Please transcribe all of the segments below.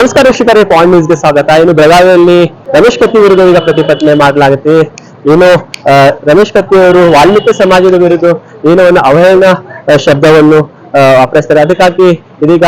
ನಮಸ್ಕಾರ ವೀಕ್ಷಕರೇ ಪಾಯಿಂಟ್ ನ್ಯೂಸ್ಗೆ ಸ್ವಾಗತ. ಇನ್ನು ಬೆಳಗಾವಿಯಲ್ಲಿ ರಮೇಶ್ ಕತ್ತಿ ವಿರುದ್ಧ ಈಗ ಪ್ರತಿಭಟನೆ ಮಾಡಲಾಗುತ್ತೆ. ಏನು ರಮೇಶ್ ಕತ್ತಿ ಅವರು ವಾಲ್ಮೀಕಿ ಸಮಾಜದ ವಿರುದ್ಧ ಏನೋ ಒಂದು ಅವಹೇಳನ ಶಬ್ದವನ್ನು ವಾಪರಿಸ್ತಾರೆ. ಅದಕ್ಕಾಗಿ ಇದೀಗ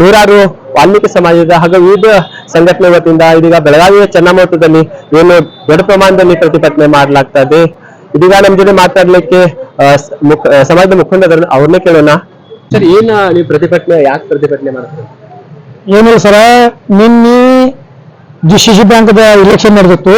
ನೂರಾರು ವಾಲ್ಮೀಕಿ ಸಮಾಜದ ಹಾಗೂ ವಿವಿಧ ಸಂಘಟನೆ ವತಿಯಿಂದ ಇದೀಗ ಬೆಳಗಾವಿಯ ಚನ್ನಮಠದಲ್ಲಿ ಏನು ದೊಡ್ಡ ಪ್ರಮಾಣದಲ್ಲಿ ಪ್ರತಿಭಟನೆ ಇದೆ. ಇದೀಗ ನಮ್ಮ ಜೊತೆ ಮಾತಾಡ್ಲಿಕ್ಕೆ ಸಮಾಜದ ಮುಖಂಡರನ್ನ ಅವ್ರನ್ನೇ ಕೇಳೋಣ. ಸರ್, ಏನ ನೀವು ಪ್ರತಿಭಟನೆ, ಯಾಕೆ ಪ್ರತಿಭಟನೆ ಮಾಡ್ತೀರಿ? ಏನಿಲ್ಲ ಸರ, ನಿನ್ನೆ ಡಿ ಸಿ ಸಿ ಬ್ಯಾಂಕ್ದ ಇಲೆಕ್ಷನ್ ನಡೆದಿತ್ತು.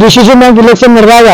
D C C bank election ನಡೆದಾಗ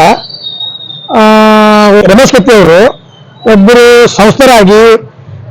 ರಮೇಶ್ ಕತ್ತಿ ಅವರು ಒಬ್ಬರು ಸಂಸ್ಥರಾಗಿ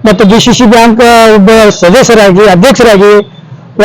ಮತ್ತು ಡಿ ಸಿ ಸಿ ಬ್ಯಾಂಕ್ ಒಬ್ಬ ಸದಸ್ಯರಾಗಿ, ಅಧ್ಯಕ್ಷರಾಗಿ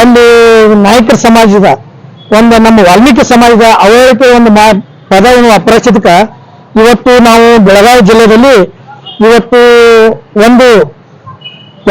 ಒಂದು ನಾಯಕರ ಸಮಾಜದ, ಒಂದು ನಮ್ಮ ವಾಲ್ಮೀಕಿ ಸಮಾಜದ ಅವಳಿಕೆ ಒಂದು ಮಾ ಪದವನ್ನು ಇವತ್ತು ನಾವು ಬೆಳಗಾವಿ ಜಿಲ್ಲೆಯಲ್ಲಿ ಇವತ್ತು ಒಂದು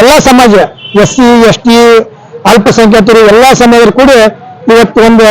ಎಲ್ಲ ಸಮಾಜ ಎಸ್ ಸಿ, ಎಸ್ ಟಿ, ಅಲ್ಪಸಂಖ್ಯಾತರು ಎಲ್ಲ ಸಮಾಜರು ಕೂಡ ಇವತ್ತು ಒಂದು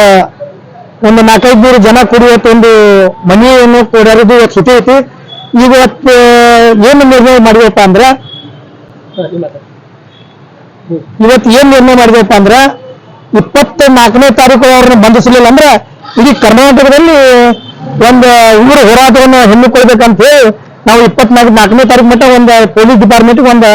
ಒಂದು ನಾಲ್ಕೈದು ನೂರು ಜನ ಕೂಡಿ ಇವತ್ತು ಒಂದು ಮನೆಯನ್ನು ಕೊಡೋದು ಇವತ್ತು ಸ್ಥಿತಿ ಐತಿ. ಇವತ್ತು ಏನು ನಿರ್ಣಯ ಮಾಡಿದಪ್ಪ ಅಂದ್ರೆ, ಇವತ್ತು ಏನ್ ನಿರ್ಣಯ ಮಾಡಿದಪ್ಪ ಅಂದ್ರೆ ಇಪ್ಪತ್ತ ನಾಲ್ಕನೇ ತಾರೀಕು ಅವ್ರನ್ನ ಬಂಧಿಸಲಿಲ್ಲ ಅಂದ್ರೆ, ಇಡೀ ಕರ್ನಾಟಕದಲ್ಲಿ ಒಂದು ಊರು ಹೋರಾಟವನ್ನು ಹಮ್ಮಿಕೊಳ್ಬೇಕಂತ ಹೇಳಿ ನಾವು ಇಪ್ಪತ್ನಾಲ್ಕು, ನಾಲ್ಕನೇ ತಾರೀಕು ಮಟ್ಟ ಒಂದು ಪೊಲೀಸ್ ಡಿಪಾರ್ಟ್ಮೆಂಟ್ಗೆ ಒಂದು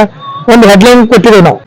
ಒಂದು ಹೆಡ್ಲೈನ್ ಕೊಟ್ಟಿದ್ದೇವೆ ನಾವು.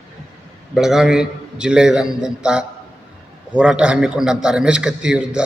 ಬೆಳಗಾವಿ ಜಿಲ್ಲೆಯದಂಥ ಹೋರಾಟ ಹಮ್ಮಿಕೊಂಡಂಥ ರಮೇಶ್ ಕತ್ತಿ ವಿರುದ್ಧ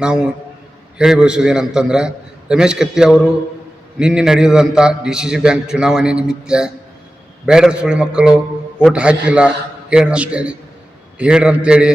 ನಾವು ಹೇಳಿ ಬಯಸುವುದೇನಂತಂದ್ರೆ ರಮೇಶ್ ಕತ್ತಿ ಅವರು ನಿನ್ನೆ ನಡೆಯದಂಥ ಡಿ ಸಿ ಸಿ ಬ್ಯಾಂಕ್ ಚುನಾವಣೆ ನಿಮಿತ್ತ ಬೇಡರ ಸುಳಿ ಮಕ್ಕಳು ಓಟ್ ಹಾಕಿಲ್ಲ ಹೇಳ್ರಂತೇಳಿ ಹೇಳ್ರಂತೇಳಿ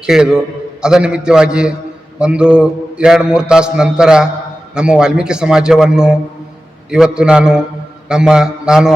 ಕೇಳಿದು ಅದರ ನಿಮಿತ್ತವಾಗಿ ಒಂದು ಎರಡು ಮೂರು ತಾಸು ನಂತರ ನಮ್ಮ ವಾಲ್ಮೀಕಿ ಸಮಾಜವನ್ನು ಇವತ್ತು ನಾನು ನಮ್ಮ, ನಾನು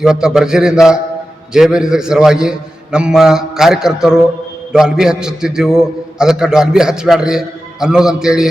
ಇವತ್ತು ಭರ್ಜರಿಯಿಂದ ಜಯಬೇರಿದ ಸಲುವಾಗಿ ನಮ್ಮ ಕಾರ್ಯಕರ್ತರು ಡಾಲ್ಬಿ ಹಚ್ಚುತ್ತಿದ್ದೆವು. ಅದಕ್ಕೆ ಡಾಲ್ಬಿ ಹಚ್ಚಬೇಡ್ರಿ ಅನ್ನೋದಂತೇಳಿ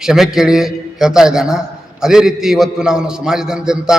ಕ್ಷಮೆ ಕೇಳಿ ಹೇಳ್ತಾ ಇದ್ದಾನೆ. ಅದೇ ರೀತಿ ಇವತ್ತು ನಾವು ಸಮಾಜದಂತ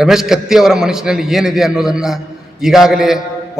ರಮೇಶ್ ಕತ್ತಿ ಅವರ ಮನಸ್ಸಿನಲ್ಲಿ ಏನಿದೆ ಅನ್ನೋದನ್ನು ಈಗಾಗಲೇ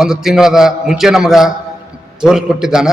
ಒಂದು ತಿಂಗಳದ ಮುಂಚೆ ನಮಗೆ ತೋರಿಸ್ಕೊಟ್ಟಿದ್ದಾನೆ.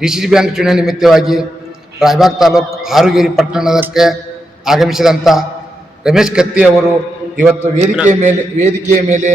ಡಿ ಸಿ ಸಿ ಬ್ಯಾಂಕ್ ಚುನಾವಣೆ ನಿಮಿತ್ತವಾಗಿ ರಾಯಬಾಗ್ ತಾಲೂಕು ಹಾರುಗೇರಿ ಪಟ್ಟಣದಕ್ಕೆ ಆಗಮಿಸಿದಂಥ ರಮೇಶ್ ಕತ್ತಿ ಅವರು ಇವತ್ತು ವೇದಿಕೆಯ ಮೇಲೆ ವೇದಿಕೆಯ ಮೇಲೆ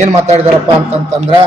ಏನು ಮಾತಾಡಿದಾರಪ್ಪ ಅಂತಂತಂದ್ರೆ,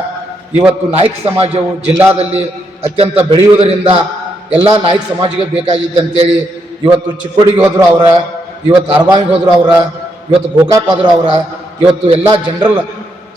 ಇವತ್ತು ನಾಯಕ್ ಸಮಾಜವು ಜಿಲ್ಲಾದಲ್ಲಿ ಅತ್ಯಂತ ಬೆಳೆಯುವುದರಿಂದ ಎಲ್ಲ ನಾಯಕ್ ಸಮಾಜಕ್ಕೆ ಬೇಕಾಗಿತ್ತು ಅಂತೇಳಿ, ಇವತ್ತು ಚಿಕ್ಕೋಡಿಗೆ ಹೋದ್ರು ಅವರ, ಇವತ್ತು ಅರ್ಬಾವಿಗೆ ಹೋದ್ರು ಅವರ, ಇವತ್ತು ಗೋಕಾಕ್ ಹೋದರು ಅವರ, ಇವತ್ತು ಎಲ್ಲ ಜನರಲ್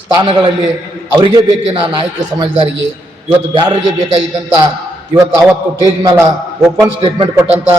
ಸ್ಥಾನಗಳಲ್ಲಿ ಅವರಿಗೆ ಬೇಕೇನ ನಾಯಕ ಸಮಾಜದಾರಿಗೆ, ಇವತ್ತು ಬ್ಯಾಡರಿಗೆ ಬೇಕಾಗಿದ್ದಂತ, ಇವತ್ತು ಅವತ್ತು ಸ್ಟೇಜ್ ಮೇಲೆ ಓಪನ್ ಸ್ಟೇಟ್ಮೆಂಟ್ ಕೊಟ್ಟಂತ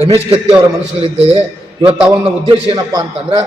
ರಮೇಶ್ ಕತ್ತಿ ಅವರ ಮನಸ್ಸಿನಲ್ಲಿದ್ದೇವೆ ಇವತ್ತು ಅವನ ಉದ್ದೇಶ ಏನಪ್ಪ ಅಂತಂದ್ರೆ,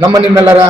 ನಮ್ಮ ನಿಮ್ಮೆಲ್ಲರ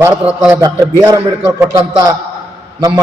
ಭಾರತ ರತ್ನದ ಡಾಕ್ಟರ್ ಬಿ ಆರ್ ಅಂಬೇಡ್ಕರ್ ಕೊಟ್ಟಂತ ನಮ್ಮ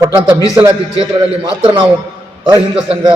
ಕೊಟ್ಟಂಥ ಮೀಸಲಾತಿ ಕ್ಷೇತ್ರದಲ್ಲಿ ಮಾತ್ರ ನಾವು ಅಹಿಂದ ಸಂಘ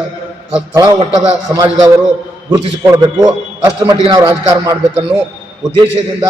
ಸ್ಥಳ ತಳಮಟ್ಟದ ಸಮಾಜದವರು ಗುರುತಿಸಿಕೊಳ್ಬೇಕು. ಅಷ್ಟರ ಮಟ್ಟಿಗೆ ನಾವು ರಾಜಕಾರಣ ಮಾಡಬೇಕನ್ನೋ ಉದ್ದೇಶದಿಂದ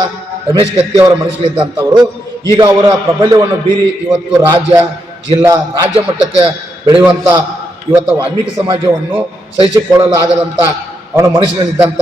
ರಮೇಶ್ ಕತ್ತಿ ಅವರ ಮನಸ್ಸಲ್ಲಿದ್ದಂಥವರು ಈಗ ಅವರ ಪ್ರಬಲ್ಯವನ್ನು ಬೀರಿ ಇವತ್ತು ರಾಜ್ಯ, ಜಿಲ್ಲಾ, ರಾಜ್ಯ ಮಟ್ಟಕ್ಕೆ ಬೆಳೆಯುವಂಥ ಇವತ್ತು ವಾಲ್ಮೀಕಿ ಸಮಾಜವನ್ನು ಸಹಿಸಿಕೊಳ್ಳಲಾಗದಂಥ ಅವನ ಮನಸ್ಸಿನಲ್ಲಿದ್ದಂಥ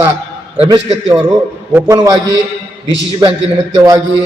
ರಮೇಶ್ ಕತ್ತಿ ಅವರು ಓಪನ್ವಾಗಿ ಡಿ ಸಿ ಸಿ ನಿಮಿತ್ತವಾಗಿ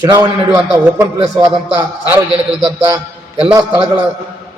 ಚುನಾವಣೆ ನಡೆಯುವಂಥ ಓಪನ್ ಪ್ಲೇಸ್ ಆದಂಥ ಸಾರ್ವಜನಿಕರಿದ್ದಂಥ ಎಲ್ಲ ಸ್ಥಳಗಳ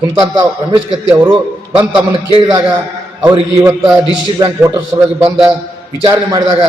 ಕುಂತಂಥ ರಮೇಶ್ ಕತ್ತಿ ಅವರು ಬಂದು ತಮ್ಮನ್ನು ಕೇಳಿದಾಗ ಅವರಿಗೆ ಇವತ್ತು D C C bank voter ಸಭೆಗೆ ಬಂದ ವಿಚಾರಣೆ ಮಾಡಿದಾಗ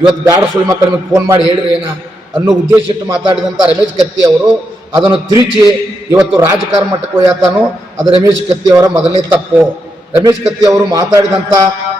ಇವತ್ತು ಬ್ಯಾಡ ಸುಳಿ ಮಕ್ಕಳ ಫೋನ್ ಮಾಡಿ ಹೇಳಿರಿ ಏನ ಅನ್ನೋ ಉದ್ದೇಶ ಇಟ್ಟು ಮಾತಾಡಿದಂಥ ರಮೇಶ್ ಕತ್ತಿ ಅವರು ಅದನ್ನು ತಿರುಚಿ ಇವತ್ತು ರಾಜಕಾರಣ ಮಟ್ಟಕ್ಕೆ ಒಯ್ಯತಾನು ಅದು ರಮೇಶ್ ಕತ್ತಿ ಅವರ ಮೊದಲನೇ ತಪ್ಪು. ರಮೇಶ್ ಕತ್ತಿ ಅವರು ಮಾತಾಡಿದಂಥ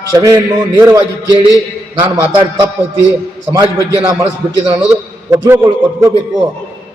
ಕ್ಷಮೆಯನ್ನು ನೇರವಾಗಿ ಕೇಳಿ, ನಾನು ಮಾತಾಡಿದ ತಪ್ಪೈತಿ, ಸಮಾಜ ಬಗ್ಗೆ ನಾನು ಮನಸ್ಸು ಬಿಟ್ಟಿದ್ದೆ ಅನ್ನೋದು ಒಪ್ಪಿಕೊಳ್ಳ ಒಪ್ಕೋಬೇಕು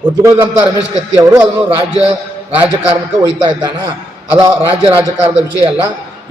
ಒಪ್ಪಿಕೊಳ್ಳದಂಥ ರಮೇಶ್ ಕತ್ತಿ ಅವರು ಅದನ್ನು ರಾಜ್ಯ, ರಾಜಕಾರಣಕ್ಕೆ ಒಯ್ತಾ ಇದ್ದಾನ. ಅದ ರಾಜ್ಯ ರಾಜಕಾರಣದ ವಿಷಯ ಅಲ್ಲ.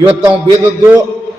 ಇವತ್ತು ನಾವು ಬೇದದ್ದು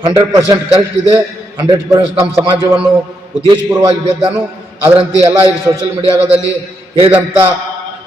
ಹಂಡ್ರೆಡ್ ಪರ್ಸೆಂಟ್ ಕರೆಕ್ಟ್ ಇದೆ. ಹಂಡ್ರೆಡ್ ಪರ್ಸೆಂಟ್ ನಮ್ಮ ಸಮಾಜವನ್ನು ಉದ್ದೇಶಪೂರ್ವವಾಗಿ ಬೇದ್ದಾನು ಅದರಂತೆ ಎಲ್ಲ ಈಗ ಸೋಷಿಯಲ್ ಮೀಡಿಯಾದಲ್ಲಿ ಹೇಳಿದಂಥ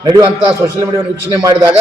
ನಡೆಯುವಂಥ ಸೋಷಿಯಲ್ ಮೀಡಿಯಾವನ್ನು ವೀಕ್ಷಣೆ ಮಾಡಿದಾಗ,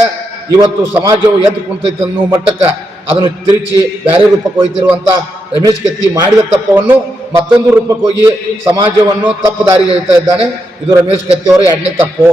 ಇವತ್ತು ಸಮಾಜವು ಎದ್ದು ಕುಂತೈತೆ ಅನ್ನೋ ಮಟ್ಟಕ್ಕೆ ಅದನ್ನು ತಿರುಚಿ ಬೇರೆ ರೂಪಕ್ಕೆ ಒಯ್ತಿರುವಂಥ ರಮೇಶ್ ಕತ್ತಿ ಮಾಡಿದ ತಪ್ಪವನ್ನು ಮತ್ತೊಂದು ರೂಪಕ್ಕೆ ಹೋಗಿ ಸಮಾಜವನ್ನು ತಪ್ಪು ದಾರಿಗೆ ಹೇಳ್ತಾ ಇದ್ದಾನೆ. ಇದು ರಮೇಶ್ ಕತ್ತಿ ಅವರ ಎರಡನೇ ತಪ್ಪು.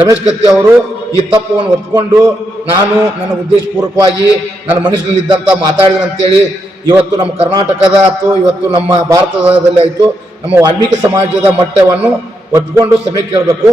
ರಮೇಶ್ ಕತ್ತಿ ಅವರು ಈ ತಪ್ಪವನ್ನು ಒಪ್ಪಿಕೊಂಡು ನಾನು ನನ್ನ ಉದ್ದೇಶಪೂರ್ವಕವಾಗಿ ನನ್ನ ಮನಸ್ಸಿನಲ್ಲಿದ್ದಂಥ ಮಾತಾಡಿದೆ ಅಂತೇಳಿ ಇವತ್ತು ನಮ್ಮ ಕರ್ನಾಟಕದ ಆಯ್ತು, ಇವತ್ತು ನಮ್ಮ ಭಾರತದಲ್ಲಿ ಆಯಿತು, ನಮ್ಮ ವಾಲ್ಮೀಕಿ ಸಮಾಜದ ಮಟ್ಟವನ್ನು ಒಪ್ಪಿಕೊಂಡು ಸಮಯ ಕೇಳಬೇಕು.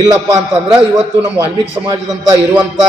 ಇಲ್ಲಪ್ಪ ಅಂತಂದ್ರೆ ಇವತ್ತು ನಮ್ಮ ವಾಲ್ಮೀಕಿ ಸಮಾಜದಂತ ಇರುವಂತ,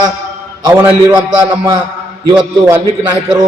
ಅವನಲ್ಲಿರುವಂತ ನಮ್ಮ ಇವತ್ತು ವಾಲ್ಮೀಕಿ ನಾಯಕರು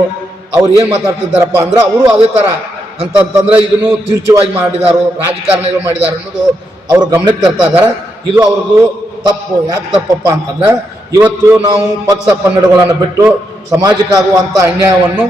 ಅವ್ರು ಏನು ಮಾತಾಡ್ತಿದ್ದಾರಪ್ಪ ಅಂದ್ರೆ ಅವರು ಅದೇ ಥರ ಅಂತಂತಂದ್ರೆ ಇದನ್ನು ತೀರ್ಚವಾಗಿ ಮಾಡಿದಾರು, ರಾಜಕಾರಣಿಗಳು ಮಾಡಿದ್ದಾರೆ ಅನ್ನೋದು ಅವರು ಗಮನಕ್ಕೆ ತರ್ತಾ ಇದ್ದಾರೆ. ಇದು ಅವ್ರದ್ದು ತಪ್ಪು. ಯಾಕೆ ತಪ್ಪಪ್ಪ ಅಂತಂದ್ರೆ ಇವತ್ತು ನಾವು ಪಕ್ಷ ಪನ್ನಡಗಳನ್ನು ಬಿಟ್ಟು ಸಮಾಜಕ್ಕಾಗುವಂಥ ಅನ್ಯಾಯವನ್ನು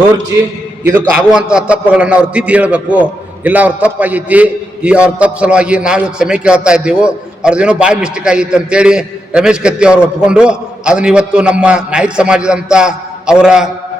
ದೋರ್ಚಿ ಇದಕ್ಕೆ ಆಗುವಂಥ ತಪ್ಪುಗಳನ್ನು ಅವ್ರು ತಿದ್ದಿ ಹೇಳಬೇಕು. ಇಲ್ಲ, ಅವ್ರ ತಪ್ಪಾಗೈತಿ ಈ ಅವ್ರ ತಪ್ಪು ಸಲುವಾಗಿ ನಾವು ಇವತ್ತು ಸಮಯ ಕೇಳ್ತಾ ಇದ್ದೀವಿ ಅವ್ರದ್ದೇನೋ ಬಾಯಿ ಮಿಸ್ಟೇಕ್ ಆಗಿತ್ತು ಅಂತೇಳಿ ರಮೇಶ್ ಕತ್ತಿ ಅವರು ಒಪ್ಕೊಂಡು ಅದನ್ನ ಇವತ್ತು ನಮ್ಮ ನಾಯಕ ಸಮಾಜದಂಥ ಅವರ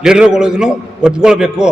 ಲೀಡರ್ಗಳು ಇದನ್ನು ಒಪ್ಕೊಳ್ಬೇಕು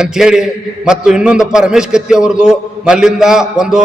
ಅಂತ ಹೇಳಿ ಮತ್ತು ಇನ್ನೊಂದಪ್ಪ ರಮೇಶ್ ಕತ್ತಿ ಅವ್ರದ್ದು ಮಲ್ಲಿಂದ ಒಂದು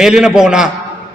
ಮೇಲಿನ ಭವನ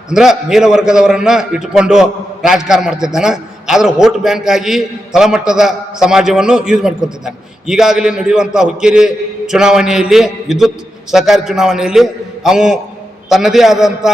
ಅಂದ್ರೆ ಮೇಲವರ್ಗದವರನ್ನ ಇಟ್ಕೊಂಡು ರಾಜಕಾರಣ ಮಾಡ್ತಿದ್ದಾನೆ. ಆದ್ರೆ ಓಟ್ ಬ್ಯಾಂಕ್ ಆಗಿ ತಳಮಟ್ಟದ ಸಮಾಜವನ್ನು ಯೂಸ್ ಮಾಡ್ಕೊತಿದ್ದಾನೆ. ಈಗಾಗಲೇ ನಡೆಯುವಂಥ ಹುಕ್ಕೇರಿ ಚುನಾವಣೆಯಲ್ಲಿ ವಿದ್ಯುತ್ ಸಹಕಾರಿ ಚುನಾವಣೆಯಲ್ಲಿ ಅವು ತನ್ನದೇ ಆದಂಥ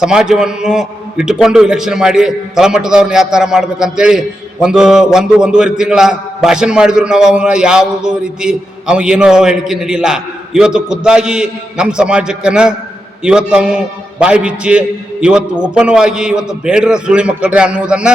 ಸಮಾಜವನ್ನು ಇಟ್ಟುಕೊಂಡು ಇಲೆಕ್ಷನ್ ಮಾಡಿ ತಳಮಟ್ಟದವ್ರನ್ನ ಯಾವ ಥರ ಮಾಡ್ಬೇಕಂತೇಳಿ ಒಂದು ಒಂದು, ಒಂದೂವರೆ ತಿಂಗಳ ಭಾಷಣ ಮಾಡಿದ್ರು ನಾವು ಅವನ ಯಾವುದೋ ರೀತಿ ಅವ ಏನೋ ಹೇಳಿಕೆ ನಡೆಯಲ್ಲ ಇವತ್ತು ಖುದ್ದಾಗಿ ನಮ್ಮ ಸಮಾಜಕ್ಕನ ಇವತ್ತು ನಾವು ಬಾಯಿ ಬಿಚ್ಚಿ, ಇವತ್ತು ಓಪನ್ವಾಗಿ ಇವತ್ತು ಬೇಡರ ಸುಳಿ ಮಕ್ಕಳ್ರೆ ಅನ್ನೋದನ್ನು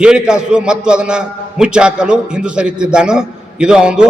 ಹೇಳಿ ಕಾಸು ಮತ್ತು ಅದನ್ನು ಮುಚ್ಚಿ ಹಾಕಲು ಹಿಂದೂ ಸರಿತಿದ್ದಾನು ಇದು ಅವನು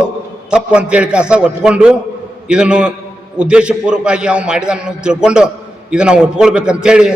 ತಪ್ಪು ಅಂತೇಳಿ ಕಾಸ ಒಪ್ಪಿಕೊಂಡು ಇದನ್ನು ಉದ್ದೇಶಪೂರ್ವಕವಾಗಿ ಅವನು ಮಾಡಿದನ್ನು ತಿಳ್ಕೊಂಡು ಇದನ್ನು ನಾವು ಒಪ್ಕೊಳ್ಬೇಕಂತೇಳಿ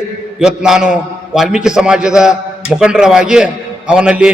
ಇವತ್ತು ನಾನು ವಾಲ್ಮೀಕಿ ಸಮಾಜದ ಮುಖಂಡರವಾಗಿ ಅವನಲ್ಲಿ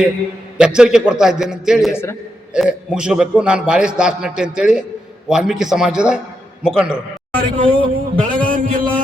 ಎಚ್ಚರಿಕೆ ಕೊಡ್ತಾ ಇದ್ದೇನೆ ಅಂತೇಳಿ ಹೆಸರು? ಏ, ಮುಗಿಸ್ಕೋಬೇಕು. ನಾನು ಬಾಳೇಶ್ ದಾಸನಟ್ಟಿ ಅಂತೇಳಿ ವಾಲ್ಮೀಕಿ ಸಮಾಜದ ಮುಖಂಡರು. ಬೆಳಗಾವಿ ಬೆಳಗಾಂ ಜಿಲ್ಲಾ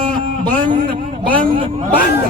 ಬಂದ್ ಬಂದ್ ಬಂದ್.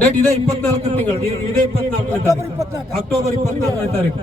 ಡೇಟ್ ಇದೆ ಇಪ್ಪತ್ನಾಲ್ಕು ತಿಂಗಳು. ಇದು- ಇಪ್ಪತ್ನಾಲ್ಕನೇ ತಾರೀಕು ಅಕ್ಟೋಬರ್ ಇಪ್ಪತ್ನಾಲ್ಕನೇ ತಾರೀಕು.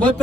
ಮತ್ತ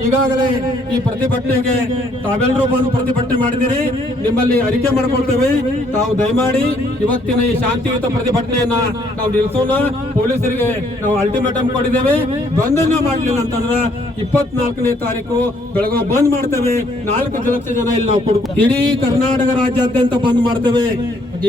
ಈಗಾಗಲೇ ಈ ಪ್ರತಿಭಟನೆಗೆ ತಾವೆಲ್ಲರೂ ಬಂದು ಪ್ರತಿಭಟನೆ ಮಾಡಿದಿರಿ ನಿಮ್ಮಲ್ಲಿ ಅರಿಕೆ ಮಾಡ್ಕೊಳ್ತೇವೆ. ತಾವು ದಯಮಾಡಿ ಇವತ್ತಿನ ಈ ಶಾಂತಿಯುತ ಪ್ರತಿಭಟನೆಯನ್ನ ನಾವು ನಿಲ್ಲಿಸೋಣ ಪೊಲೀಸರಿಗೆ ನಾವು ಅಲ್ಟಿಮೇಟಮ್ ಕೊಟ್ಟಿದ್ದೇವೆ. ಬಂಧನ ಮಾಡಲಿಲ್ಲ ಅಂತಂದ್ರ ಇಪ್ಪತ್ನಾಲ್ಕನೇ ತಾರೀಕು ಬೆಳಗಾವಿ ಬಂದ್ ಮಾಡ್ತೇವೆ. ನಾಲ್ಕು ಲಕ್ಷ ಜನ ಇಲ್ಲಿ ನಾವು ಕೊಡ್ತೀವಿ ಇಡೀ ಕರ್ನಾಟಕ ರಾಜ್ಯಾದ್ಯಂತ ಬಂದ್ ಮಾಡ್ತೇವೆ.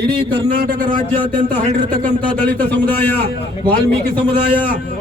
ಇಡೀ ಕರ್ನಾಟಕ ರಾಜ್ಯಾದ್ಯಂತ ಹರಡಿರ್ತಕ್ಕಂಥ ದಲಿತ ಸಮುದಾಯ, ವಾಲ್ಮೀಕಿ ಸಮುದಾಯ,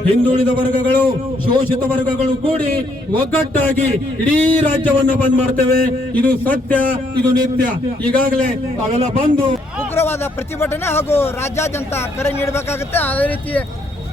ಹಿಂದುಳಿದ ವರ್ಗಗಳು, ಶೋಷಿತ ವರ್ಗಗಳು ಕೂಡಿ ಒಗ್ಗಟ್ಟಾಗಿ ಇಡೀ ರಾಜ್ಯವನ್ನ ಬಂದ್ ಮಾಡ್ತೇವೆ. ಇದು ಸತ್ಯ, ಇದು ನಿತ್ಯ. ಈಗಾಗಲೇ ಅವೆಲ್ಲ ಬಂದು ಉಗ್ರವಾದ ಪ್ರತಿಭಟನೆ ಹಾಗೂ ರಾಜ್ಯಾದ್ಯಂತ ಕರೆ ನೀಡಬೇಕಾಗುತ್ತೆ. ಅದೇ ರೀತಿ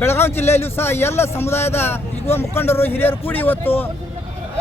ಬೆಳಗಾವಿ ಜಿಲ್ಲೆಯಲ್ಲೂ ಸಹ ಎಲ್ಲ ಸಮುದಾಯದ ಯುವ ಮುಖಂಡರು, ಹಿರಿಯರು ಕೂಡಿ ಇವತ್ತು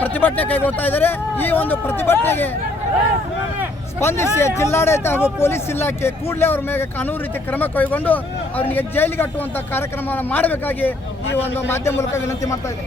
ಪ್ರತಿಭಟನೆ ಕೈಗೊಳ್ತಾ ಇದ್ದಾರೆ. ಈ ಒಂದು ಪ್ರತಿಭಟನೆಗೆ ಸ್ಪಂದಿಸಿ ಜಿಲ್ಲಾಡಳಿತ ಹಾಗೂ ಪೊಲೀಸ್ ಇಲಾಖೆ ಕೂಡಲೇ ಅವ್ರ ಮೇಲೆ ಕಾನೂನು ರೀತಿ ಕ್ರಮ ಕೈಗೊಂಡು ಅವರಿಗೆ ಜೈಲಿಗೆ ಕಟ್ಟುವಂಥ ಕಾರ್ಯಕ್ರಮವನ್ನು ಮಾಡಬೇಕಾಗಿ ಈ ಒಂದು ಮಾಧ್ಯಮ ಮೂಲಕ ವಿನಂತಿ ಮಾಡ್ತಾ ಇದೆ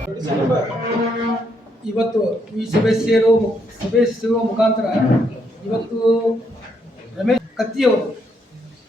ಇವತ್ತು ಈ ಸದಸ್ಯರು ಸದಸ್ಯರು ಮುಖಾಂತರ ಇವತ್ತು ರಮೇಶ್ ಕತ್ತಿಯವರು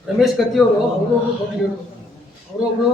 ರಮೇಶ್ ಕತ್ತಿಯವರು ಅವರು ಒಬ್ಬರು ಅವರೊಬ್ಬರು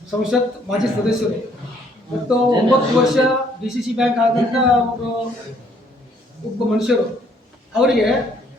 ಸಂಸತ್ ಮಾಜಿ ಸದಸ್ಯರು. ಮತ್ತು ಒಂಬತ್ತು ವರ್ಷ ಡಿ ಸಿ ಸಿ ಬ್ಯಾಂಕ್ ಆದಂಥ ಒಬ್ಬರು ಒಬ್ಬ ಮನುಷ್ಯರು. ಅವರಿಗೆ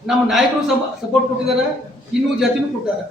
ನಮ್ಮ ನಾಯಕರು ಸಪ ಸಪೋರ್ಟ್ ಕೊಟ್ಟಿದ್ದಾರೆ, ಇನ್ನೂ ಜಾತಿನೂ ಕೊಟ್ಟಾರೆ.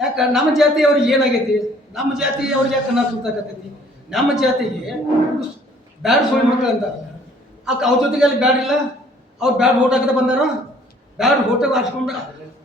ಯಾಕೆ, ನಮ್ಮ ಜಾತಿ ಅವ್ರಿಗೆ ಏನಾಗೈತಿ? ನಮ್ಮ ಜಾತಿ ಅವ್ರಿಗೆ ಯಾಕೆ ಕನ್ನಡ ಸುತ್ತಾಕತ್ತೈತಿ? ನಮ್ಮ ಜಾತಿಗೆ ಬ್ಯಾಡ್ ಸೋಲ್ ಮಕ್ಕಳು ಅಂತ ಅಕ್ಕ ಅವ್ರ ಜೊತೆಗೆ ಅಲ್ಲಿ ಬ್ಯಾಡ್ ಇಲ್ಲ? ಅವ್ರು ಬ್ಯಾಡ್ ಓಟ್ ಹಾಕದ ಬಂದಾರ? ಬ್ಯಾಡ್ ಓಟ್ ಹಾಕ್ಸ್ಕೊಂಡ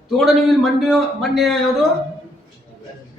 ತೋಡ ನೀವು ಇಲ್ಲಿ ಮೊನ್ನೆ ಮೊನ್ನೆ ಯಾವುದು?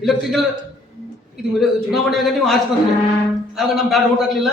ಇಲೆಕ್ಟ್ರಿಕಲ್ ಇದು ಚುನಾವಣೆಯಾಗ ನೀವು ಹಾಸ್ಪತ್ರೆ ಆಗ ನಮ್ಮ ಬ್ಯಾಡ್ ಓಟ್ ಹಾಕ್ಲಿಲ್ಲ?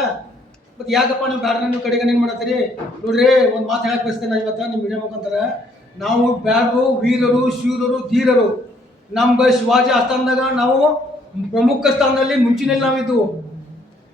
ಮತ್ತೆ ಯಾಕಪ್ಪ ನೀವು ಬ್ಯಾಡ್ ನೀವು ಕಡೆಗೆ ಏನು ಮಾಡತ್ತೀರಿ? ನೋಡ್ರಿ, ಒಂದು ಮಾತು ಹೇಳಕ್ಕೆ ಬಯಸ್ತೇನೆ ಇವತ್ತು ನಿಮ್ಮ ವಿಡಿಯೋ ಮುಖಾಂತರ. ನಾವು ಬ್ಯಾರರು ವೀರರು, ಶೂರರು, ಧೀರರು. ನಮ್ಮ ಶಿವಾಜಿ ಆಸ್ಥಾನದಾಗ ನಾವು ಪ್ರಮುಖ ಸ್ಥಾನದಲ್ಲಿ ಮುಂಚಿನಲ್ಲಿ ನಾವಿದ್ದು.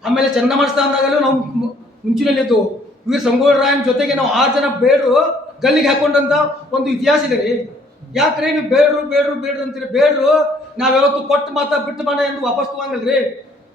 ಆಮೇಲೆ ಚನ್ನಮ್ಮ ಸ್ಥಾನದಾಗಲೂ ನಾವು ಮು- ಮುಂಚಿನಲ್ಲಿದ್ದು. ವೀರ ಸಂಗೋಳ ರಾಯನ ಜೊತೆಗೆ ನಾವು ಆರು ಜನ ಬೇಡರು ಗಲ್ಲಿಗೆ ಹಾಕೊಂಡಂತ ಒಂದು ಇತಿಹಾಸ ಇದೆ ರೀ. ಯಾಕ್ರಿ ನೀವು ಬೇಡರು ಬೇಡ್ರು ಬೇಡ್ರು ಅಂತೀರಿ? ಬೇಡ್ರು ನಾವ್ ಯಾವತ್ತು ಕೊಟ್ಟು ಮಾತಾ ಬಿಟ್ಟು ಮಾಡ ಎಂದು ವಾಪಸ್ ತಗೊಂಗಲ್ರಿ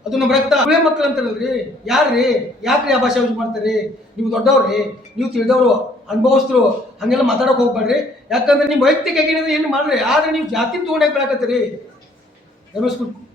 ಅದು ನಮ್ಮ ರಕ್ತ. ಅವೇ ಮಕ್ಕಳು ಅಂತಾರಲ್ರಿ. ಯಾರ್ರಿ? ಯಾಕ್ರಿ ಆ ಭಾಷೆ ಯೂಸ್ ಮಾಡ್ತಾರ್ರಿ ನೀವು ದೊಡ್ಡವ್ರಿ. ನೀವು ತಿಳಿದವರು. ಅನುಭವಸ್ಥರು ಹಂಗೆಲ್ಲ ಮಾತಾಡೋಕೆ ಹೋಗ್ಬೇಡ್ರಿ. ಯಾಕಂದ್ರೆ ನಿಮ್ಮ ವೈಯಕ್ತಿಕ ಏನಿದೆ ಏನು ಮಾಡ್ರಿ? ಆದ್ರೆ ನೀವು ಜಾತಿ ತೊಗೊಂಡು ಯಾಕೆ ಬೆಳಕತ್ತೀರಿ?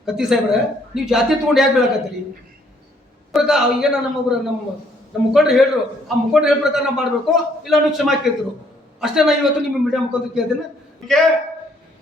ಕತ್ತಿ ಸಾಹೇಬ್ರೆ, ನೀವು ಜಾತಿ ತೊಗೊಂಡು ಯಾಕೆ ಬೆಳಕತ್ತೀರಿ? ಪ್ರಕಾರ ಏನ ನಮ್ಮ ಒಬ್ರು, ನಮ್ಮ ನಮ್ಮ ಮುಖಂಡರು ಹೇಳ್ರು, ಆ ಮುಖಂಡರು ಹೇಳ ಪ್ರಕಾರ ನಾವು ಮಾಡಬೇಕು, ಇಲ್ಲ ನೀವು ಕ್ಷಮಾ ಕೇಳ್ತಿರು. ಅಷ್ಟೇ ನಾ ಇವತ್ತು ನಿಮ್ಮ ಮೀಡಿಯಾ ಮುಖಾಂತರ ಕೇಳ್ತೀನಿ.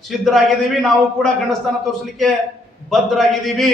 ಸಿದ್ಧರಾಗಿದ್ದೀವಿ, ನಾವು ಕೂಡ ಗಂಡಸ್ಥಾನ ತೋರಿಸಲಿಕ್ಕೆ ಬದ್ಧರಾಗಿದ್ದೀವಿ.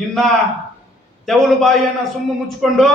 ನಿನ್ನ ತೆವಲು ಬಾಯಿಯನ್ನು ಸುಮ್ಮ ಮುಚ್ಕೊಂಡು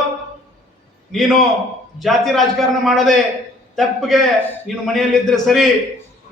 ನೀನು ಜಾತಿ ರಾಜಕಾರಣ ಮಾಡದೆ ತಪ್ಪಿಗೆ ನೀನು ಮನೆಯಲ್ಲಿದ್ದರೆ ಸರಿ,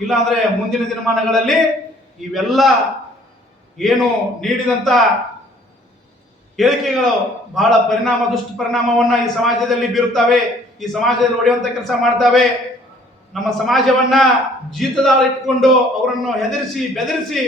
ಇಲ್ಲಾಂದರೆ ಮುಂದಿನ ದಿನಮಾನಗಳಲ್ಲಿ ಇವೆಲ್ಲ ಏನು ನೀಡಿದಂಥ ಹೇಳಿಕೆಗಳು ಬಹಳ ಪರಿಣಾಮ ದುಷ್ಪರಿಣಾಮವನ್ನ ಈ ಸಮಾಜದಲ್ಲಿ ಬೀರುತ್ತವೆ. ಈ ಸಮಾಜದಲ್ಲಿ ಹೊಡೆಯುವಂತ ಕೆಲಸ ಮಾಡ್ತವೆ. ನಮ್ಮ ಸಮಾಜವನ್ನ ಜೀತದಾಳ ಇಟ್ಕೊಂಡು ಅವರನ್ನು ಹೆದರಿಸಿ, ಬೆದರಿಸಿ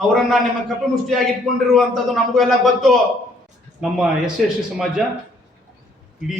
ಅವರನ್ನು ನಿಮ್ಮ ಕಪಮುಷ್ಟಿಯಾಗಿ ಇಟ್ಕೊಂಡಿರುವಂಥದ್ದು ನಮಗೂ ಎಲ್ಲ ಗೊತ್ತು. ನಮ್ಮ ಎಸ್ ಎಸ್ ಸಮಾಜ ಇಡೀ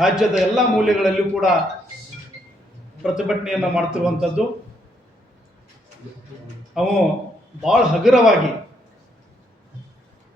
ರಾಜ್ಯದ ಎಲ್ಲ ಮೂಲೆಗಳಲ್ಲೂ ಕೂಡ ಪ್ರತಿಭಟನೆಯನ್ನು ಮಾಡ್ತಿರುವಂಥದ್ದು. ಅವು ಭಾಳ ಹಗುರವಾಗಿ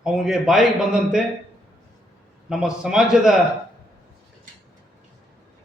ಅವನಿಗೆ ಬಾಯಿಗೆ ಬಂದಂತೆ ನಮ್ಮ ಸಮಾಜದ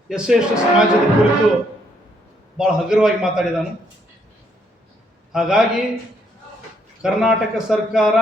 ಎಸ್ ಎಸ್ ಸಮಾಜದ ಕುರಿತು ಭಾಳ ಹಗುರವಾಗಿ ಮಾತಾಡಿದನು. ಹಾಗಾಗಿ ಕರ್ನಾಟಕ ಸರ್ಕಾರ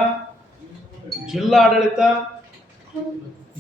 ಜಿಲ್ಲಾಡಳಿತ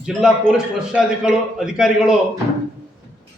ಜಿಲ್ಲಾ ಪೊಲೀಸ್ ವರಿಷ್ಠಾಧಿಕಾರಿಗಳು, ಅಧಿಕಾರಿಗಳು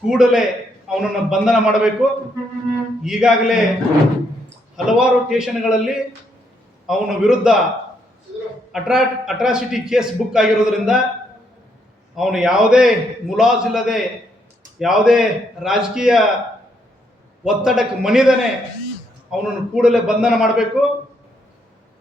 ಕೂಡಲೇ ಅವನನ್ನು ಬಂಧನ ಮಾಡಬೇಕು. ಈಗಾಗಲೇ ಹಲವಾರು ಸ್ಟೇಷನ್ಗಳಲ್ಲಿ ಅವನ ವಿರುದ್ಧ ಅಟ್ರಾ, ಅಟ್ರಾಸಿಟಿ ಕೇಸ್ ಬುಕ್ ಆಗಿರೋದ್ರಿಂದ ಅವನು ಯಾವುದೇ ಮುಲಾಜಿಲ್ಲದೆ, ಯಾವುದೇ ರಾಜಕೀಯ ಒತ್ತಡಕ್ಕೆ ಮಣಿದನೆ ಅವನನ್ನು ಕೂಡಲೇ ಬಂಧನ ಮಾಡಬೇಕು.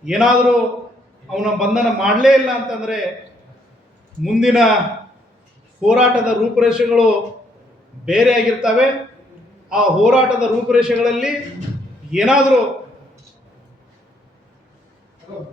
ಏನಾದರೂ ಅವನ ಬಂಧನ ಮಾಡಲೇ ಇಲ್ಲ ಅಂತಂದರೆ ಮುಂದಿನ ಹೋರಾಟದ ರೂಪುರೇಷೆಗಳು ಬೇರೆ ಆಗಿರ್ತವೆ. ಆ ಹೋರಾಟದ ರೂಪುರೇಷೆಗಳಲ್ಲಿ ಏನಾದರೂ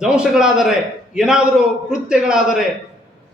ದಂಶಗಳಾದರೆ ಏನಾದರೂ ಕೃತ್ಯಗಳಾದರೆ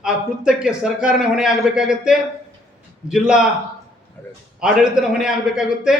ಆ ಕೃತ್ಯಕ್ಕೆ ಸರ್ಕಾರನೇ ಹೊಣೆ ಆಗಬೇಕಾಗತ್ತೆ, ಜಿಲ್ಲಾ ಆಡಳಿತನ ಹೊಣೆ ಆಗಬೇಕಾಗುತ್ತೆ.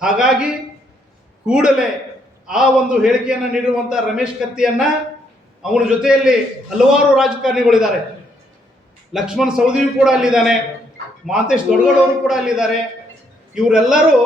ಹಾಗಾಗಿ ಕೂಡಲೇ ಆ ಒಂದು ಹೇಳಿಕೆಯನ್ನು ನೀಡಿರುವಂಥ ರಮೇಶ್ ಕತ್ತಿಯನ್ನ ಅವನ ಜೊತೆಯಲ್ಲಿ ಹಲವಾರು ರಾಜಕಾರಣಿಗಳಿದ್ದಾರೆ. ಲಕ್ಷ್ಮಣ್ ಸೌಧಿಯೂ ಕೂಡ ಅಲ್ಲಿದ್ದಾನೆ, ಮಾಂತೇಶ್ ದೊಡ್ಡಗಡವರು ಕೂಡ ಅಲ್ಲಿದ್ದಾರೆ. ಇವರೆಲ್ಲರೂ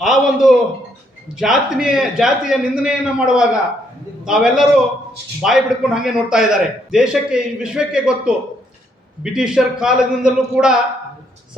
ಆ ಒಂದು ಜಾತಿಯ ಜಾತಿಯ ನಿಂದನೆಯನ್ನ ಮಾಡುವಾಗ ತಾವೆಲ್ಲರೂ ಬಾಯಿ ಬಿಡ್ಕೊಂಡು ಹಾಗೆ ನೋಡ್ತಾ ಇದ್ದಾರೆ. ದೇಶಕ್ಕೆ, ಈ ವಿಶ್ವಕ್ಕೆ ಗೊತ್ತು. ಬ್ರಿಟಿಷರ್ ಕಾಲದಿಂದಲೂ ಕೂಡ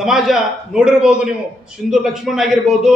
ಸಮಾಜ ನೋಡಿರ್ಬೋದು ನೀವು. ಸಿಂಧು ಲಕ್ಷ್ಮಣ್ ಆಗಿರ್ಬೋದು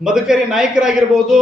ಮದಕರಿ ನಾಯಕರಾಗಿರ್ಬೋದು,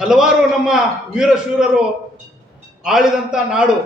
ಹಲವಾರು ನಮ್ಮ ವೀರಶೂರರು ಆಳಿದಂಥ ನಾಡು.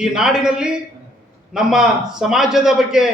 ಈ ನಾಡಿನಲ್ಲಿ ನಮ್ಮ ಸಮಾಜದ ಬಗ್ಗೆ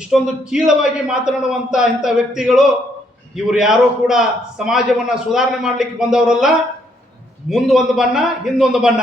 ಇಷ್ಟೊಂದು ಕೀಳವಾಗಿ ಮಾತನಾಡುವಂಥ ಇಂಥ ವ್ಯಕ್ತಿಗಳು, ಇವರು ಯಾರೋ ಕೂಡ ಸಮಾಜವನ್ನು ಸುಧಾರಣೆ ಮಾಡಲಿಕ್ಕೆ ಬಂದವರಲ್ಲ. ಮುಂದೆ ಒಂದು ಬಣ್ಣ ಹಿಂದೊಂದು ಬಣ್ಣ.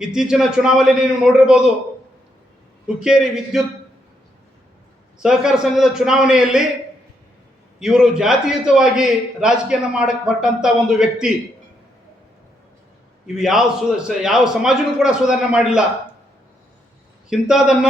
ಇತ್ತೀಚಿನ ಚುನಾವಣೆ ನೀವು ನೋಡಿರ್ಬೋದು, ಹುಕ್ಕೇರಿ ವಿದ್ಯುತ್ ಸಹಕಾರ ಸಂಘದ ಚುನಾವಣೆಯಲ್ಲಿ ಇವರು ಜಾತಿಯುತವಾಗಿ ರಾಜಕೀಯನ ಮಾಡಕ್ಕೆ ಹೊರಟಂಥ ಒಂದು ವ್ಯಕ್ತಿ. ಇವು ಯಾವ ಸು ಯಾವ ಸಮಾಜನೂ ಕೂಡ ಸುಧಾರಣೆ ಮಾಡಿಲ್ಲ. ಇಂಥದನ್ನ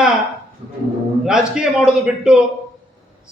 ರಾಜಕೀಯ ಮಾಡೋದು ಬಿಟ್ಟು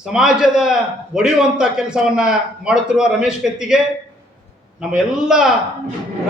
ಸಮಾಜದ ಒಡೆಯುವಂಥ ಕೆಲಸವನ್ನ ಮಾಡುತ್ತಿರುವ ರಮೇಶ್ ಕತ್ತಿಗೆ ನಮ್ಮ ಎಲ್ಲ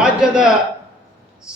ರಾಜ್ಯದ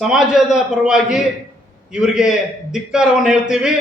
ಸಮಾಜದ ಪರವಾಗಿ ಇವರಿಗೆ ಧಿಕ್ಕಾರವನ್ನು ಹೇಳ್ತೀವಿ.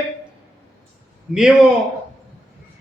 ನೀವು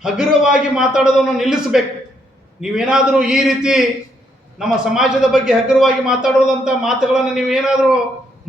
ಹಗುರವಾಗಿ ಮಾತಾಡೋದನ್ನು ನಿಲ್ಲಿಸಬೇಕು. ನೀವೇನಾದರೂ ಈ ರೀತಿ ನಮ್ಮ ಸಮಾಜದ ಬಗ್ಗೆ ಹಗುರವಾಗಿ ಮಾತಾಡೋದಂಥ ಮಾತುಗಳನ್ನು ನೀವು ಏನಾದರೂ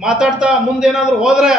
ಮಾತಾಡ್ತಾ ಮುಂದೇನಾದರೂ ಹೋದರೆ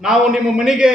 ನಾವು ನಿಮ್ಮ ಮನೆಗೆ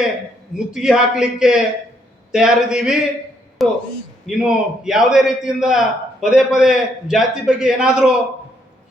ಮುತ್ತಿಗೆ ಹಾಕಲಿಕ್ಕೆ ತಯಾರಿದ್ದೀವಿ. ನೀನು ಯಾವುದೇ ರೀತಿಯಿಂದ ಪದೇ ಪದೇ ಜಾತಿ ಬಗ್ಗೆ ಏನಾದರೂ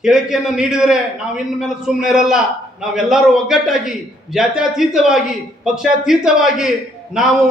ಹೇಳಿಕೆಯನ್ನು ನೀಡಿದರೆ ನಾವು ಇನ್ನು ಮೇಲೆ ಸುಮ್ಮನೆ ಇರಲ್ಲ. ನಾವೆಲ್ಲರೂ ಒಗ್ಗಟ್ಟಾಗಿ, ಜಾತ್ಯತೀತವಾಗಿ, ಪಕ್ಷಾತೀತವಾಗಿ ನಾವು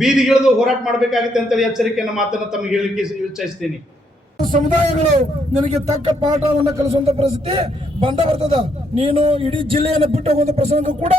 ಬೀದಿಗಿಳಿದು ಹೋರಾಟ ಮಾಡಬೇಕಾಗುತ್ತೆ ಅಂತೇಳಿ ಎಚ್ಚರಿಕೆಯನ್ನು ಮಾತನ್ನು ತಮಗೆ ಹೇಳಿಕೆ ಇಚ್ಛಿಸ್ತೀನಿ ಸಮುದಾಯಗಳು ನಿನಗೆ ತಕ್ಕ ಪಾಠವನ್ನು ಕಲಿಸುವಂತ ಪರಿಸ್ಥಿತಿ ಬಂದ ಬರ್ತದ. ನೀನು ಇಡೀ ಜಿಲ್ಲೆಯನ್ನು ಬಿಟ್ಟು ಹೋಗುವಂತ ಪ್ರಸಂಗ ಕೂಡ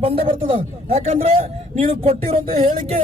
ಬಂದ ಬರ್ತದ. ಯಾಕಂದ್ರೆ ನೀನು ಕೊಟ್ಟಿರುವಂತ ಹೇಳಿಕೆ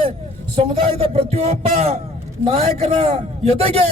ಸಮುದಾಯದ ಪ್ರತಿಯೊಬ್ಬ ನಾಯಕನ ಎದೆಗೆ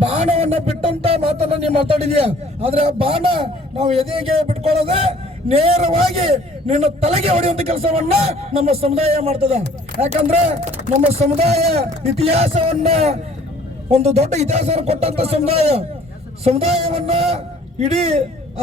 ಬಾಣವನ್ನ ಬಿಟ್ಟಂತ ಮಾತನ್ನ ನೀವು ಮಾತಾಡಿದೀಯ? ಆದ್ರೆ ಆ ಬಾಣ ನಾವು ಎದೆಗೆ ಬಿಟ್ಕೊಳ್ಳೋದೆ ನೇರವಾಗಿ ನಿನ್ನ ತಲೆಗೆ ಹೊಡೆಯುವಂತ ಕೆಲಸವನ್ನ ನಮ್ಮ ಸಮುದಾಯ ಮಾಡ್ತದ. ಯಾಕಂದ್ರೆ ನಮ್ಮ ಸಮುದಾಯ ಇತಿಹಾಸವನ್ನ ಒಂದು ದೊಡ್ಡ ಇತಿಹಾಸ ಕೊಟ್ಟಂತ ಸಮುದಾಯ. ಸಮುದಾಯವನ್ನ ಇಡೀ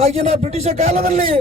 ಆಗಿನ ಬ್ರಿಟಿಷ ಕಾಲದಲ್ಲಿ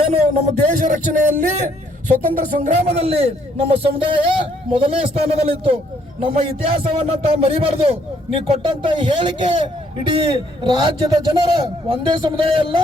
ಏನು ನಮ್ಮ ದೇಶ ರಕ್ಷಣೆಯಲ್ಲಿ, ಸ್ವತಂತ್ರ ಸಂಗ್ರಾಮದಲ್ಲಿ ನಮ್ಮ ಸಮುದಾಯ ಮೊದಲನೇ ಸ್ಥಾನದಲ್ಲಿತ್ತು. ನಮ್ಮ ಇತಿಹಾಸವನ್ನ ತಾವು ಮರಿಬಾರ್ದು. ನೀವು ಕೊಟ್ಟಂತ ಹೇಳಿಕೆ ಇಡೀ ರಾಜ್ಯದ ಜನರ ಒಂದೇ ಸಮುದಾಯ ಅಲ್ಲ,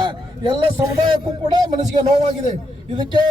ಎಲ್ಲ ಸಮುದಾಯಕ್ಕೂ ಕೂಡ ಮನಸ್ಸಿಗೆ ನೋವಾಗಿದೆ. ಇದಕ್ಕೆ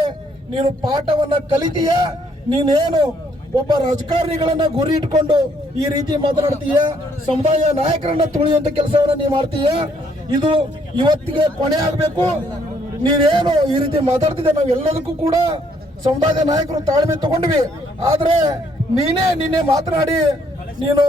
ನೀನು ಪಾಠವನ್ನ ಕಲಿತೀಯ, ನೀನೇನು ಒಬ್ಬ ರಾಜಕಾರಣಿಗಳನ್ನ ಗುರಿ ಇಟ್ಕೊಂಡು ಈ ರೀತಿ ಮಾತನಾಡ್ತೀಯ? ಸಮುದಾಯ ನಾಯಕರನ್ನ ತುಳಿಯುವಂತ ಕೆಲಸವನ್ನ ನೀವು ಮಾಡ್ತೀಯ? ಇದು ಇವತ್ತಿಗೆ ಕೊನೆ ಆಗ್ಬೇಕು. ನೀನೇನು ಈ ರೀತಿ ಮಾತಾಡ್ತಿದ್ದೆ ನಾವು ಎಲ್ಲದಕ್ಕೂ ಕೂಡ ಸಮುದಾಯದ ನಾಯಕರು ತಾಳ್ಮೆ ತಗೊಂಡ್ವಿ. ಆದ್ರೆ ನೀನೇ ನಿನ್ನೆ ಮಾತನಾಡಿ ನೀನು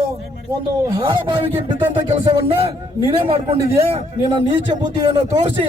ಒಂದು ಹಾರಭಾವಿಗೆ ಬಿದ್ದಂತ ಕೆಲಸವನ್ನ ನೀನೇ ಮಾಡ್ಕೊಂಡಿದ್ಯಾ? ನಿನ್ನ ನೀಚ ಬುದ್ಧಿಯನ್ನು ತೋರಿಸಿ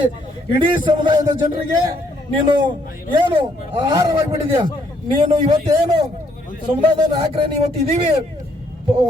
ಇಡೀ ಸಮುದಾಯದ ಜನರಿಗೆ ನೀನು ಏನು ಆಹಾರವಾಗಿ ಬಿಟ್ಟಿದ್ಯಾ? ನೀನು ಇವತ್ತೇನು ಸಮುದಾಯದ ನಾಯಕರೇನು ಇವತ್ತು ಇದೀವಿ.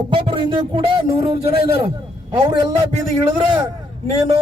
ಒಬ್ಬೊಬ್ಬರು ಹಿಂದೆ ಕೂಡ ನೂರೂರು ಜನ ಇದ್ದಾರೆ ಅವರೆಲ್ಲ ಬೀದಿ ಇಳಿದ್ರೆ ನೀನು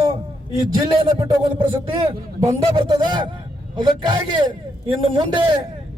ಈ ಜಿಲ್ಲೆಯನ್ನ ಬಿಟ್ಟು ಹೋಗೋದು ಪ್ರಸಕ್ತಿ ಬಂದ ಬರ್ತದೆ. ಅದಕ್ಕಾಗಿ ಇನ್ನು ಮುಂದೆ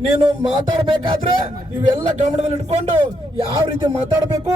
ನೀನು ಮಾತಾಡಬೇಕಾದ್ರೆ ಇವೆಲ್ಲ ಗಮನದಲ್ಲಿ ಇಟ್ಕೊಂಡು ಯಾವ ರೀತಿ ಮಾತಾಡಬೇಕು,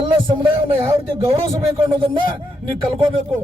ಎಲ್ಲ ಸಮುದಾಯವನ್ನು ಯಾವ ರೀತಿ ಗೌರವಿಸಬೇಕು ಅನ್ನೋದನ್ನ ನೀವು ಕಲ್ಕೋಬೇಕು.